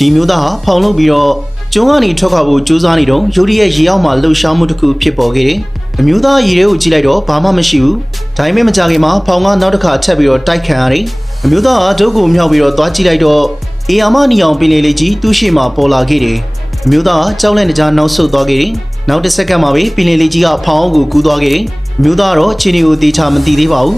ဒီမျိုးသားဟာဖောင်လုပ်ပြီးတော့ကျုံကနေထွက်ခွာဖို့ကြိုးစားနေတော့ရုတ်တရက်ရေအောက်မှာလှုပ်ရှားမှုတစ်ခုဖြစ်ပေါ်ခဲ့တယ်။အမျိုးသားရေထဲကိုကြည့်လိုက်တော့ဘာမှမရှိဘူး။ဒါပေမဲ့မကြခင်မှာဖောင်ကနောက်တစ်ခါထပ်ပြီးတော့တိုက်ခံရတယ်။အမျိုးသားဟာဒုတ်ကိုမြောက်ပြီးတော့သွားကြည့်လိုက်တော့အေယာမနီအောင်ပင်လေလေးကြီးသူ့ရှေ့မှာပေါ်လာခဲ့တယ်။အမျိုးသားဟာကြောက်လန့်တကြားနောက်ဆုတ်သွားခဲ့တယ်။နောက်တစ်စက္ကန့်မှာပဲပင်လေလေးကြီးကဖောင်အုပ်ကိုကူးသွားခဲ့တယ်။အမျိုးသားကတော့ချင်းတွေကိုတေချာမသိသေးပါဘူး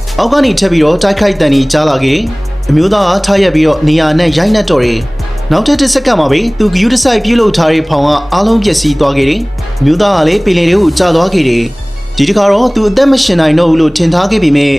။အောက်ကနေထပ်ပြီးတော့တိုက်ခိုက်တန်ကြီးကြားလာခဲ့တယ်။အမျိုးသားဟာထားရက်ပြီးတော့နေရာနဲ့ရိုက်နှက်တော့တယ်။ နောက်ထပ်တစ်စက္ကန့်မှာပဲသူဂယူးတဆိုင်ပြုတ်လုထားတဲ့ဖောင်ကအားလုံးပျက်စီးသွားခဲ့တယ်။မြို့သားကလည်းပင်လယ်တွေကိုကျသွားခဲ့တယ်။ဒီတစ်ခါတော့သူအသက်မရှင်နိုင်တော့ဘူးလို့ထင်ထားခဲ့ပေမဲ့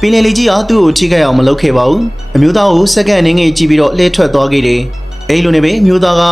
ပင်လယ်လေးကြီးကသူ့ကိုထိခိုက်အောင်မလုပ်ခဲ့ပါဘူး။အမျိုးသားကိုစက္ကန့်နှင်းငယ်ကြည့်ပြီးတော့လှည့်ထွက်သွားခဲ့တယ်။အဲဒီလိုနဲ့ပဲမြို့သားက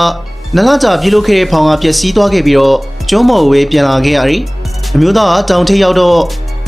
နလကြာပြုတ်လုခဲ့တဲ့ဖောင်ကပျက်စီးသွားခဲ့ပြီးတော့ကျွန်းမော်ကိုပဲပြန်လာခဲ့ရတယ်။အမျိုးသားကတောင်ထိပ်ရောက်တော့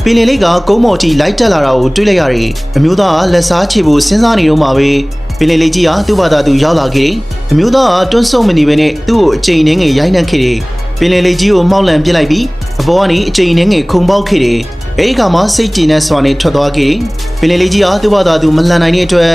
ပင်လယ်လေးကကုန်းမော်တီလိုက်တက်လာတာကိုတွေ့လိုက်ရတယ်။အမျိုးသားကလက်စားချေဖို့စဉ်းစားနေတော့မှပဲ ပင်လယ်လေးကြီးကသူ့ဘာသာသူရောက်လာခဲ့တယ်။အမျိုးသားကတွန်းဆုံမနေဘဲနဲ့သူ့ကိုအချိန်နှင်းငယ်ရိုက်နှက်ခဲ့တယ်။ပင်လယ်လေးကြီးကိုမောက်လန့်ပစ်လိုက်ပြီးအပေါ်ကနေအချိန်နှင်းငယ်ခုန်ပေါက်ခဲ့တယ်။အဲဒီကမှစိတ်ကြည်နက်စွာနဲ့ထွက်သွားခဲ့တယ်။ပင်လယ်လေးကြီးကသူ့ဘာသာသူမလှန်နိုင်တဲ့အတွက်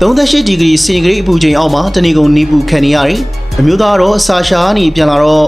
38ဒီဂရီစင်တီဂရိတ်အပူချိန်အောက်မှာတနေကုန်နေပူခံနေရတယ်။အမျိုးသားကတော့ဆာရှာကနေပြန်လာတော့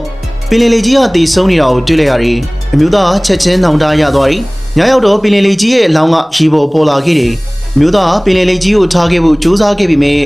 ပင်လယ်လေးကြီးကတည်ဆုံးနေတာကိုတွေ့လိုက်ရတယ်။အမျိုးသားကချက်ချင်းနှောင်တရသွားတယ်။ညရောက်တော့ပင်လယ်လေးကြီးရဲ့အလောင်းကရီပေါ်ပေါ်လာခဲ့တယ်။အ မျိုးသားကပင်လယ်လေးကြီးကိုထားခဲ့ဖို့ကြိုးစားခဲ့ပေမဲ့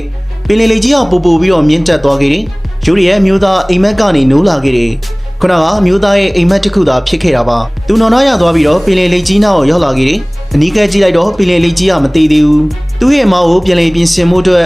ပင်လယ်လေးကြီးကပို့ပို့ပြီးတော့မြင့်တက်သွားခဲ့တယ်။ယူရီရဲ့အမျိုးသားအိမ်မက်ကနေနိုးလာခဲ့တယ်။ခုနကအမျိုးသားရဲ့အိမ်မက်တစ်ခုသာဖြစ်ခဲ့တာပါ။သူနော်နော်ရသွားပြီးတော့ပင်လယ်လေးကြီးနားကိုရောက်လာခဲ့တယ်။အနီးကပ်ကြည့်လိုက်တော့ပင်လယ်လေးကြီးကမသေးသေးဘူး။သူ့ရဲ့မောင်ကိုပြန်လည်ပြင်ဆင်မှုအတွက်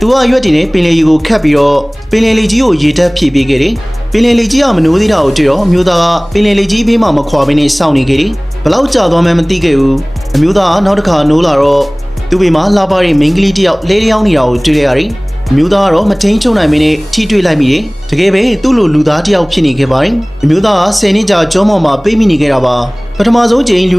သူကရွက်တင်နဲ့ပင်လယ်ကြီးကိုခတ်ပြီးတော့ပင်လယ်လေးကြီးကိုရေတက်ဖြည့်ပေးခဲ့တယ်။ပင်လယ်လေးကြီးကမနိုးသေးတာကိုတွေ့တော့အမျိုးသားကပင်လယ်လေးကြီးဘေးမှာမခွာဘဲနဲ့စောင့်နေခဲ့တယ်။ဘလောက်ကြာသွားမှန်းမသိခဲ့ဘူး။အမျိုးသားကနောက်တစ်ခါနိုးလာတော့ သူ့ဘေးမှာလှပတဲ့မိန်းကလေးတစ်ယောက်လဲလျောင်းနေတာကိုတွေ့လိုက်ရတယ်။အမျိုးသားကတော့မထိန်ချုံနိုင်မင်းနဲ့ထိတွေ့လိုက်မိတယ်။တကယ်ပဲသူ့လိုလူသားတစ်ယောက်ဖြစ်နေခဲ့ပါတယ်။အမျိုးသားက10နှစ်ကြာကျောင်းပေါ်မှာပိတ်မိနေခဲ့တာပါ။ပထမဆုံးချိန်လူ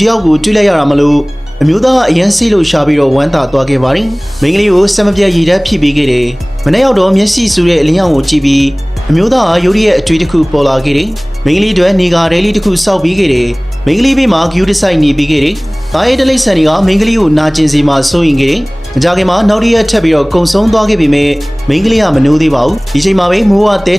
တစ်ယောက်ကိုတွေ့လိုက်ရတာမလို့အမျိုးသားကအရန်စီးလို့ရှာပြီးတော့ဝမ်းသာသွားခဲ့ပါတယ်။မိန်းကလေးကိုစက်မပြတ်ရည်ဓာတ်ဖြည့်ပေးခဲ့တယ်။မနေ့ရောက်တော့မျက်စိဆူတဲ့အလင်းရောင်ကိုကြည့်ပြီးအမျိုးသားကယိုရီရဲ့အတွေ့တစ်ခုပေါ်လာခဲ့တယ်။မိန်းကလေးတွေနေကာရဲလေးတစ်ခုစောက်ပြီးခဲ့တယ်။မိန်းကလေးဘေးမှာဂယူတဆိုင်နေပြီးခဲ့တယ်။ ဒါရဲ့တလိပ်ဆန်တွေကမိန်းကလေးကိုနာကျင်စီမှာစိုးရင်ခဲ့တယ်။မကြခင်မှာနောက်တစ်ရက်ထပ်ပြီးတော့ကုံဆုံးသွားခဲ့ပေမဲ့မိန်းကလေးကမနိုးသေးပါဘူး။ဒီချိန်မှာပဲမိုးကတဲ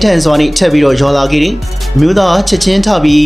ထန်စွာနဲ့ထပ်ပြီးတော့ရွာလာခဲ့တယ်။အမျိုးသားကချက်ချင်းထပြီး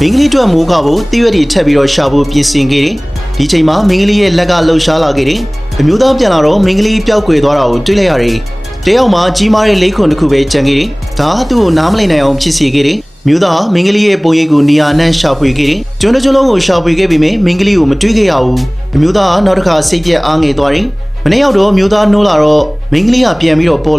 မိန်းကလေးတို့မိုးကဖို့တရွက်တွေထပ်ပြီးတော့ရှာဖို့ပြင်ဆင်ခဲ့တယ်။ဒီချိန်မှာမင်းကလေးရဲ့လက်ကလှုပ်ရှားလာခဲ့တယ်။အမျိုးသားပြန်လာတော့မင်းကလေးပျောက်ကွယ်သွားတာကိုတွေ့လိုက်ရတယ်။တယောက်မှကြီးမားတဲ့လိတ်ခွန်တစ်ခုပဲကြံခဲ့တယ်။ဒါကသူ့ကိုနားမလည်နိုင်အောင်ဖြစ်စေခဲ့တယ်။ မျိုးသားမင်းကလေးရဲ့ပုံရိပ်ကိုနေရာနှံ့ရှာဖွေခဲ့တယ်။ကျွန်းတစ်ကျွန်းလုံးကိုရှာဖွေခဲ့ပေမဲ့မင်းကလေးကိုမတွေ့ခဲ့ရဘူး။အမျိုးသားကနောက်တစ်ခါစိတ်ပြက်အားငယ်သွားတယ်။မနေ့ရောက်တော့မျိုးသားနိုးလာတော့မင်းကလေးကပြန်ပြီးတော့ပေါ်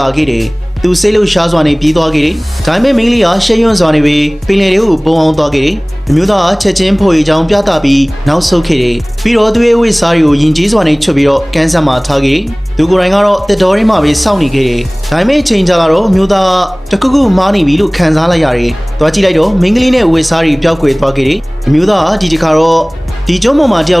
လာခဲ့တယ်။ သူစိတ်လှုပ်ရှားစွာနဲ့ပြေးသွားခဲ့တယ်။ဒါပေမဲ့မင်းကလေးကရှက်ရွံ့စွာနဲ့ပဲပင်လယ်တွေကိုပုံအောင်သွားခဲ့တယ်။အမျိုးသားကချက်ချင်းဖို့ရီချောင်းပြသပြီးနောက်ဆုတ်ခဲ့တယ်။ပြီးတော့သူ့ရဲ့ဝိစားတွေကိုယင်ကြီးစွာနဲ့ချွတ်ပြီးတော့ကန်ဆတ်မှာထားခဲ့တယ်။သူကိုယ်တိုင်ကတော့တက်တော်ရင်းမှာပဲစောင့်နေခဲ့တယ်။ဒါပေမဲ့ချိန်ကြာလာတော့မျိုးသားကတခုခုမားနေပြီလို့ခံစားလိုက်ရတယ်။သွားကြည့်လိုက်တော့မင်းကလေးနဲ့ဝိစားတွေပျောက်ကွယ်သွားခဲ့တယ်။အမျိုးသားကဒီတစ်ခါတော့ဒီကျုံးပေါ်မှာတယော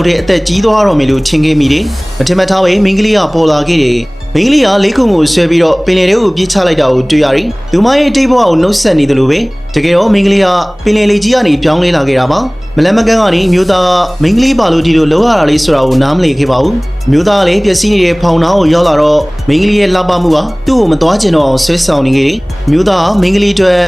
က်တည်းအသက်ကြီးသွားတော့မယ်လို့ထင်ခဲ့မိတယ်။မထင်မှတ်ထားပဲမင်းကလေးကပေါ်လာခဲ့တယ်။ မင်းကလေးကလေးခုံကိုဆွဲပြီးတော့ပင်လယ်ထဲကိုပြေးချလိုက်တာကိုတွေ့ရတယ်။သူမရဲ့တိတ်ဘဝကိုနှုတ်ဆက်နေတယ်လို့ပဲတကယ်တော့မင်းကလေးကပင်လယ်လေးကြီးကနေပြောင်းလဲလာခဲ့တာပါ။မလန်မကန်းကနေမျိုးသားကမင်းကလေးပါလို့ဒီလိုလှုပ်ရတာလေးဆိုတာကိုနားမလည်ခဲ့ပါဘူး။မျိုးသားကလည်းပျက်စီးနေတဲ့ဖောင်နာကိုရောက်လာတော့မင်းကလေးရဲ့လှပမှုကသူ့ကိုမသွားကျင်တော့အောင်ဆွဲဆောင်နေခဲ့တယ်။မျိုးသားကမင်းကလေးအတွက်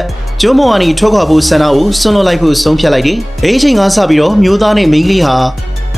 ကျုံးမော်ကနေထွက်ခွာဖို့ဆန္ဒကိုဆွန့်လွတ်လိုက်ဖို့ဆုံးဖြတ်လိုက်တယ်။အဲဒီအချိန်ကစပြီးတော့မျိုးသားနဲ့မင်းကလေးဟာ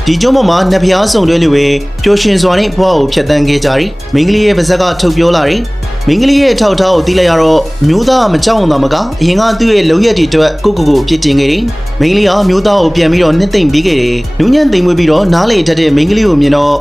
ဒီကျုံးပေါ်မှာနတ်ဖျားစုံတွဲလိုပဲပျော်ရွှင်စွာနဲ့ဘဝကိုဖျက်ဆီးခဲ့ကြတယ်။မိန်းကလေးရဲ့ပါဇက်ကထုတ်ပြောလာတယ်။မိန်းကလေးရဲ့ထောက်ထားကိုတီးလိုက်ရတော့မျိုးသားကမကြောက်အောင်သာမကအရင်ကသူ့ရဲ့လုံရက်တွေအတွက်ကိုကိုကိုပြစ်တင်ခဲ့တယ်။မိန်းကလေးကမျိုးသားကိုပြန်ပြီးတော့နှစ်သိမ့်ပေးခဲ့တယ်။နူးညံ့သိမ့်မွေးပြီးတော့နားလေတတ်တဲ့မိန်းကလေးကိုမြင်တော့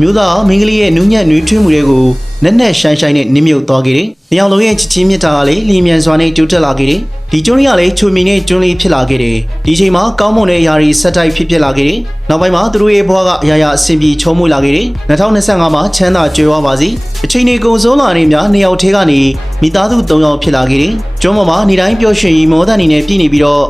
မျိုးသားကမိန်းကလေးရဲ့နူးညံ့နှွေးထွေးမှုတွေကိုနက်နက်ရှိုင်းရှိုင်းနဲ့နင်းမြုပ်သွားခဲ့တယ်။နေအောင်လုံးရဲ့ချစ်ချင်းမြတ်တာကလည်းလျင်မြန်စွာနဲ့တိုးတက်လာခဲ့တယ်။ဒီကျွန်းလေးကလည်းချွေမီနဲ့ကျွန်းလေးဖြစ်လာခဲ့တယ်။ဒီချိန်မှာကောင်းမွန်တဲ့အရာတွေဆက်တိုက်ဖြစ်ဖြစ်လာခဲ့တယ်။နောက်ပိုင်းမှာသူတို့ရဲ့ဘဝကအရာရာအဆင်ပြေချုံးမွေလာခဲ့တယ်။2025မှာချမ်းသာကြွယ်ဝပါစေ။အချိန်တွေကုန်ဆုံးလာနေများနှစ်ယောက်ထဲကနေမိသားစု၃ယောက်ဖြစ်လာခဲ့တယ်။ကျွန်းပေါ်မှာနေတိုင်းပျော်ရွှင်ရီမောဒန်နေနဲ့ပြည်နေပြီးတော့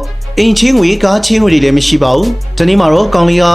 အိမ်ချင်းငွေကားချင်းငွေတွေလည်းမရှိပါဘူး။ဒီနေ့မှာတော့ကောင်လေးက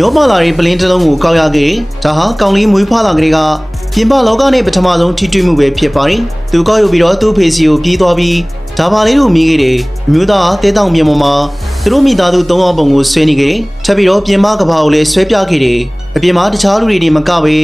မျောပါလာတဲ့ပလင်းတစ်လုံးကိုကောက်ရခဲ့တယ်။ဒါဟာကောင်လေးမွေးဖွားလာကလေးကပြင်ပလောကနဲ့ပထမဆုံးထိတွေ့မှုပဲဖြစ်ပါတယ်။သူကောက်ယူပြီးတော့သူ့ဖေစီကိုပြေးသွားပြီးဒါပါလေးတို့မိခဲ့တယ်။အမျိုးသားတဲတောင်မြေပေါ်မှာသူတို့မိသားစု၃ယောက်ပုံကိုဆွဲနေခဲ့တယ်။ထပ်ပြီးတော့ပြင်ပကဘာကိုလည်းဆွဲပြခဲ့တယ်။အပြင်မှာတခြားလူတွေဒီမကပဲ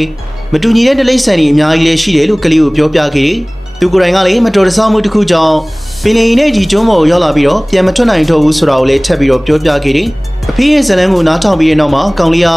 မတူညီတဲ့တလိမ့်ဆန်တွေအများကြီးလည်းရှိတယ်လို့ကလေးကိုပြောပြခဲ့တယ်။ သူသူကိုယ်တိုင်ကလည်းမတော်တဆမှုတစ်ခုကြောင့်ပင်လယ်ရီနဲ့ကြီးကျွန်းပေါ်ကိုရောက်လာပြီးတော့ပြန်မထွက်နိုင်တော့ဘူးဆိုတာကိုလည်းထပ်ပြီးတော့ပြောပြခဲ့တယ်။အဖေရဲ့ဇလန်းကိုနားထောင်ပြီးတဲ့နောက်မှာကောင်လေးက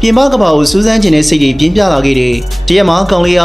ပြင်ပကဘာကိုစူးစမ်းခြင်းနဲ့စိတ်တွေပြင်းပြလာခဲ့တယ်။တရက်မှာကောင်လေးက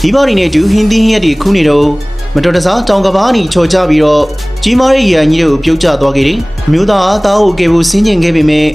ဒီဘော်ဒီနဲ့တူဟင်းသီးဟင်းရက်တွေခူးနေတော့မတော်တဆတောင်ကဘာနီချော်ချပြီးတော့ကြီးမားတဲ့ရန်ကြီးတွေကိုပြုတ်ကျသွားခဲ့တယ်။အမျိုးသားကတားကိုကယ်ဖို့ဆင်းကျင်ခဲ့ပေမဲ့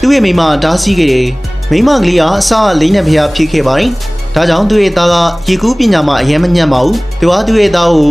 သူ့ရဲ့မိမဓားဆီးခဲ့တယ်။မိမကလေးကအစားလိမ့်နဲ့ဖျားဖြစ်ခဲ့ပါတယ်။ ဒါကြောင့်သူ့ရဲ့သားကရေကူးပညာမှာအရင်မညံ့ပါဘူး။သူကသူ့ရဲ့သားကို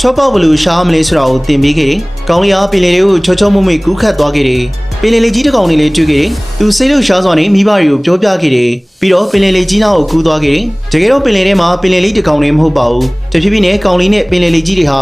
ချောပေါက်ဘလူးရှားမလဲဆိုတာကိုသင်ပေးခဲ့တယ်။ကောင်းလေးကပင်လေတွေကိုချောချောမွေ့မွေ့ကူးခတ်သွားခဲ့တယ်။ပင်လေလေးကြီးတစ်ကောင်လေးလေးတွေ့ခဲ့တယ်။သူစိတ်လှုပ်ရှားစွာနဲ့မိဘတွေကိုပြောပြခဲ့တယ်။ပြီးတော့ပင်လေလေးကြီးနားကိုကူးသွားခဲ့တယ်။တကယ်တော့ပင်လေထဲမှာပင်လေလေးတစ်ကောင်လေးမဟုတ်ပါဘူး။တဖြည်းဖြည်းနဲ့ကောင်လေးနဲ့ပင်လေလေးကြီးတွေဟာ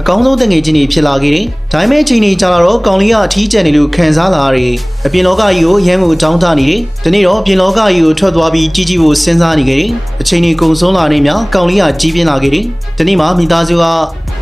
အကောင်းဆုံးတငယ်ချင်းတွေဖြစ်လာခဲ့တယ်။ဒါပေမဲ့အချိန်ကြီးကြာလာတော့ကောင်လေးကအထီးကျန်နေလို့ခံစားလာရတယ်။အပြင်လောကကြီးကိုရမ်းကိုတောင်းတနေတယ်။ဒီနေ့တော့အပြင်လောကကြီးကိုထွက်သွားပြီးကြီးကြီးကိုစဉ်းစားနေခဲ့တယ်။အချိန်ကြီးကုံဆုံးလာနေမြကောင်လေးကကြီးပြင်းလာခဲ့တယ်။ဒီနေ့မှမိသားစုက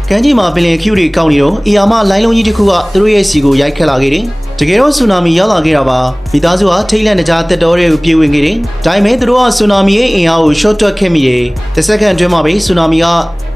ကမ်းခြေမှာပင်လယ်ခ ्यू တွေကောက်နေတော့အီယာမလိုင်းလုံးကြီးတစ်ခုကသူတို့ရဲ့စီကိုရိုက်ခတ်လာခဲ့တယ်။တကယ်တော့ဆူနာမီရောက်လာခဲ့တာပါမိသားစုကထိတ်လန့်တကြားတက်တော်တွေကိုပြေးဝင်ခဲ့တယ်။ဒါပေမဲ့သူတို့ကဆူနာမီရဲ့အင်အားကို short တွက်ခဲ့မိတယ်။တစ်စက္ကန့်အတွင်းမှာပဲဆူနာမီက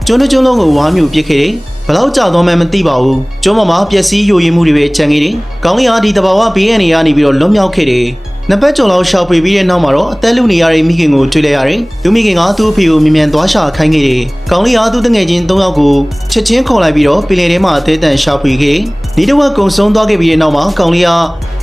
ကျွန်းတစ်ကျွန်းလုံးကိုဝါမျိုးပစ်ခဲ့တယ်။ ဘလောက်ကြာသွားမှန်းမသိပါဘူး။ကျွန်းပေါ်မှာပျက်စီးယိုယွင်းမှုတွေပဲခြံခဲ့တယ်။ကောင်းလေးဟာဒီတဘာဝဘေးရန်တွေကနေပြီးတော့လွတ်မြောက်ခဲ့တယ်။နှစ်ပတ်ကျော်လောက်ရှောက်ပြေးပြီးတဲ့နောက်မှာတော့အသက်လူနေရတဲ့မိခင်ကိုတွေ့လိုက်ရတယ်။သူမိခင်ကသူ့အဖေကိုမြ мян သွားရှာခိုင်းခဲ့တယ်။ကောင်းလေးဟာသူ့တငယ်ချင်း၃ယောက်ကိုချက်ချင်းခေါ်လိုက်ပြီးတော့ပင်လယ်ထဲမှာအသေးတန်ရှာဖွေခဲ့တယ်။ဒီတစ်ဝက်ကုံဆုံးသွားခဲ့ပြီးတဲ့နောက်မှာကောင်းလေးက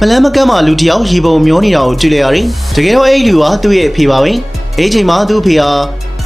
မလန်းမကန်းမှလူတစ်ယောက်ရေပုံမျောနေတာကိုတွေ့လိုက်ရတယ်။တကယ်တော့အဲ့ဒီလူကသူ့ရဲ့အဖေပါပဲ။အဲ့ဒီချိန်မှာသူ့အဖေဟာ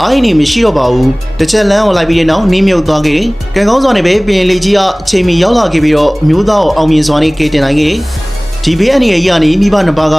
အားရည်နေမရှိတော့ပါဘူးတစ်ချက်လမ်းကိုလိုက်ပြီးတဲ့နောက်နင်းမြုပ်သွားခဲ့တယ်ကံကောင်းစွာနဲ့ပဲပင်လေးကြီးကအချိန်မီရောက်လာခဲ့ပြီးတော့အမျိုးသားကိုအောင်မြင်စွာနဲ့ကယ်တင်နိုင်ခဲ့တယ်ဒီဘေးအနေနဲ့ကြီးကနေမိဘနှစ်ပါးက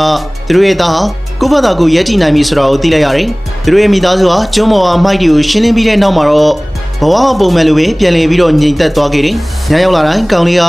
သူတို့ရဲ့သားဟာကိုယ့်ဘာသာကိုရက်တည်နိုင်ပြီဆိုတာကိုသိလိုက်ရတယ်သူတို့ရဲ့မိသားစုဟာကျွန်းပေါ်အမိုက်တွေကိုရှင်းလင်းပြီးတဲ့နောက်မှာတော့ဘဝပုံမဲ့လိုပဲပြန်လည်ပြီးတော့ငြိမ်သက်သွားခဲ့တယ်ညရောက်လာတိုင်းကောင်လေးက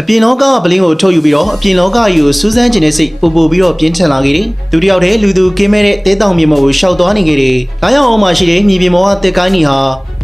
အပြင်လောကကပလင်းကိုထုတ်ယူပြီးတော့အပြင်လောကကြီးကိုစူးစမ်းခြင်းနဲ့စိတ်ပို့ပို့ပြီးတော့ပြင်းထန်လာခဲ့တယ်။သူတယောက်တည်းလူသူကင်းမဲ့တဲ့တဲတောင်မြေမော်ကိုရှောက်သွားနေခဲ့တယ်။လာရောက်အောင်မှရှိတဲ့မြေပြင်မော်ကတက်ကိုင်းကြီးဟာ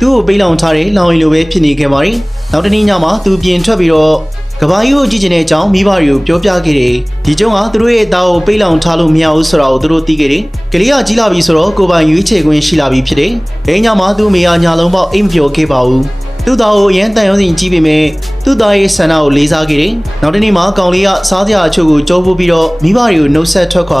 သူ့ကိုပိတ်လောင်ထားတဲ့လောင်ရီလိုပဲဖြစ်နေခဲ့ပါတယ်။နောက်တနေ့ညမှာသူပြင်ထွက်ပြီးတော့ကဘာကြီးကိုကြည့်ကျင်တဲ့အကြောင်းမိဘတွေကိုပြောပြခဲ့တယ်။ဒီကျုံကသူတို့ရဲ့သားကိုပိတ်လောင်ထားလို့မရဘူးဆိုတာကိုသူတို့သိခဲ့တယ်။ကလေးကကြီးလာပြီဆိုတော့ကိုပိုင်ရွေးချယ်ခွင့်ရှိလာပြီဖြစ်တယ်။အဲညမှာသူ့မိယာညာလုံးပေါက်အိမ်မပြောခဲ့ပါဘူး။ သူ့သားကိုအရန်တန်ရုံးစီကြီးပေမဲ့သူ့သားရဲ့ဆန္ဒကိုလေးစားခဲ့တယ်။နောက်တနေ့မှာကောင်လေးကစားစရာအချို့ကိုကြောပိုးပြီးတော့မိဘတွေကိုနှုတ်ဆက်ထွက်ခွာ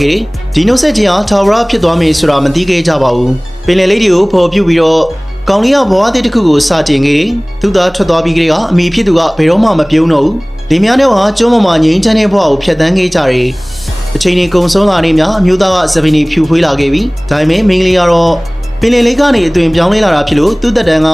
ခဲ့တယ်။ဒီနှုတ်ဆက်ခြင်းဟာထာဝရဖြစ်သွားမယ်ဆိုတာမသိခဲ့ကြပါဘူး။ပင်လယ်လေးတွေကိုပေါ်ပြပြီးတော့ကောင်လေးကဘဝတည်းတစ်ခုကိုစတင်ခဲ့တယ်။သူ့သားထွက်သွားပြီးကလေးကအမိဖြစ်သူကဘယ်တော့မှမပြုံးတော့ဘူး။လေများတဲ့ဟာကျွန်းပေါ်မှာငြိမ်းချမ်းတဲ့ဘဝကိုဖျက်ဆီးခဲ့ကြတယ်။အချိန်ကြီးကုံဆုံးလာနေမြအမျိုးသားကစပင်းကြီးဖြူဖွေးလာခဲ့ပြီ။ဒါပေမဲ့မိန်းကလေးကတော့ပင်လယ်လေးကနေအသွင်ပြောင်းလဲလာတာဖြစ်လို့သူ့တက်တန်းက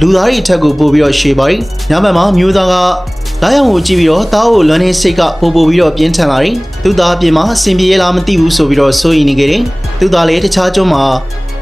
လူသားတွေအထက်ကိုပို့ပြီးတော့ရှေ့ပါတယ်။ညဘက်မှာမျိုးသားကလာရောင်ကိုကြည့်ပြီးတော့တားကိုလွမ်းနေစိတ်ကပို့ပို့ပြီးတော့ပြင်းထန်လာတယ်။သူ့သားအပြင်မှာအဆင်ပြေရလားမသိဘူးဆိုပြီးတော့စိုးရိမ်နေခဲ့တယ်။သူ့သားလည်းတခြားကျွန်းမှာ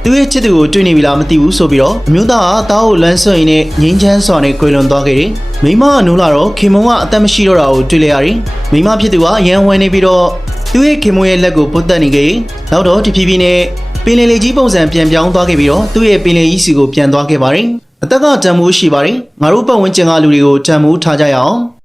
သူ့ရဲ့ချစ်သူကိုတွေ့နေပြီလားမသိဘူးဆိုပြီးတော့အမျိုးသားကတားကိုလမ်းဆွရင်နဲ့ငိမ့်ချမ်းစွာနဲ့ကြွေလွန်သွားခဲ့တယ်။မိမကနိုးလာတော့ခင်မုံကအသက်မရှိတော့တာကိုတွေ့လိုက်ရတယ်။မိမဖြစ်သူကရန်ဝဲနေပြီးတော့သူ့ရဲ့ခင်မုံရဲ့လက်ကိုပုတ်တက်နေခဲ့။နောက်တော့တဖြည်းဖြည်းနဲ့ပင်လယ်လေးကြီးပုံစံပြန်ပြောင်းသွားခဲ့ပြီးတော့သူ့ရဲ့ပင်လယ်ကြီးစီကိုပြန်သွားခဲ့ပါတယ်။ အသက်ကတန်မိုးရှိပါတယ်။ငါတို့ပတ်ဝန်းကျင်ကလူတွေကိုတန်မိုးထားကြရအောင်။